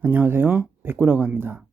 안녕하세요. 백구라고 합니다.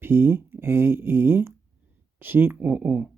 B A E G O O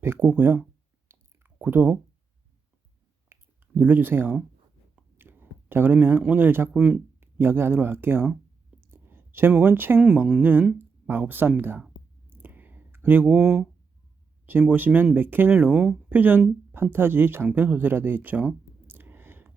백구고요. 구독 눌러주세요. 자 그러면 오늘 작품 이야기하도록 할게요. 제목은 책 먹는 마법사입니다. 그리고 지금 보시면 맥켈로 퓨전 판타지 장편 소설이라 되어 있죠.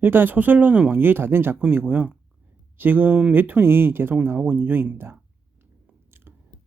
일단 소설로는 완결이 다 된 작품이고요. 지금 웹툰이 계속 나오고 있는 중입니다.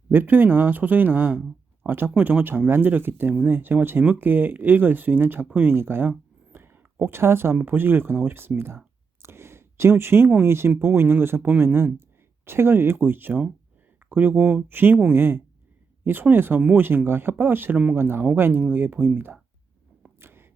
웹툰이나 소설이나 아, 작품을 정말 잘 만들었기 때문에 정말 재밌게 읽을 수 있는 작품이니까요. 꼭 찾아서 한번 보시길 권하고 싶습니다. 지금 주인공이 지금 보고 있는 것을 보면은 책을 읽고 있죠. 그리고 주인공의 이 손에서 무엇인가 혓바닥처럼 뭔가 나오가 있는 게 보입니다.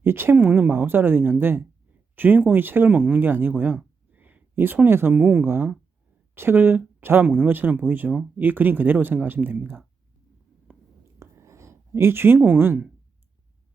이 책 먹는 마법사라 되어 있는데 주인공이 책을 먹는 게 아니고요. 이 손에서 무언가 책을 잡아먹는 것처럼 보이죠. 이 그림 그대로 생각하시면 됩니다. 이 주인공은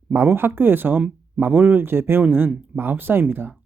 마법 학교에서 마법을 이제 배우는 마법사입니다.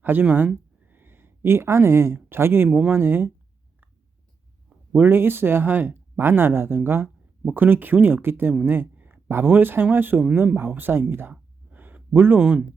하지만 이 안에 자기의 몸 안에 원래 있어야 할 만화라든가 뭐 그런 기운이 없기 때문에 마법을 사용할 수 없는 마법사입니다. 물론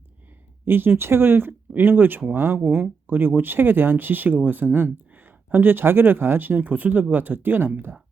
이 지금 책을 읽는 걸 좋아하고 그리고 책에 대한 지식으로서는 현재 자기를 가르치는 교수들보다 더 뛰어납니다.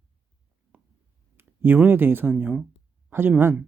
이론에 대해서는요. 하지만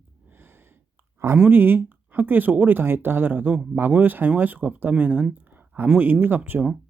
아무리 학교에서 오래 다했다 하더라도 마법을 사용할 수가 없다면 아무 의미가 없죠.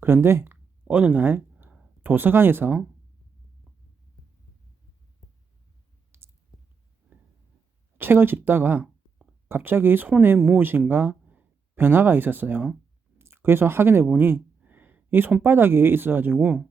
그런데 어느 날 도서관에서 책을 집다가 갑자기 손에 무엇인가 변화가 있었어요. 그래서 확인해 보니 이 손바닥에 있어가지고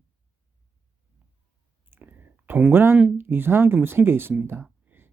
동그란 이상한 게 뭐 생겨 있습니다.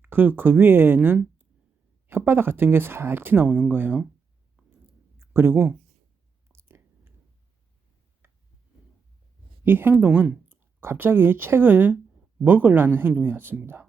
그, 그 위에는 혓바닥 같은 게 살짝 튀나오는 거예요. 그리고 이 행동은 갑자기 책을 먹으려는 행동이었습니다.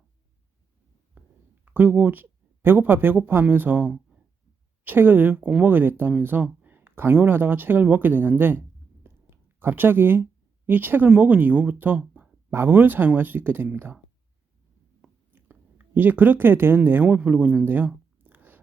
그리고 배고파 배고파 하면서 책을 꼭 먹게 됐다면서 강요를 하다가 책을 먹게 되는데 갑자기 이 책을 먹은 이후부터 마법을 사용할 수 있게 됩니다. 이제 그렇게 되는 내용을 부르고 있는데요.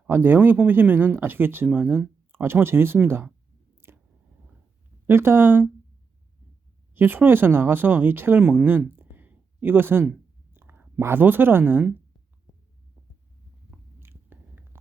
아, 내용이 보시면은 아시겠지만은 아, 정말 재밌습니다. 일단 지금 손에서 나가서 이 책을 먹는 이것은 마도서라는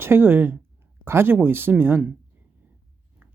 책을 가지고 있으면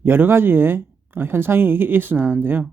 여러 가지의 현상이 일어나는데요.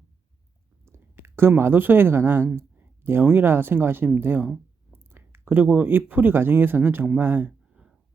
그 마도소에 관한 내용이라 생각하시면 돼요. 그리고 이 풀이 과정에서는 정말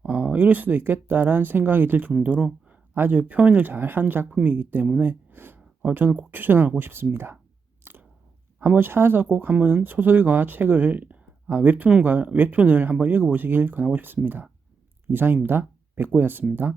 어, 이럴 수도 있겠다라는 생각이 들 정도로 아주 표현을 잘 한 작품이기 때문에 어, 저는 꼭 추천하고 싶습니다. 한번 찾아서 꼭 한번 소설과 책을 아, 웹툰과 웹툰을 한번 읽어보시길 권하고 싶습니다. 이상입니다. 백고였습니다.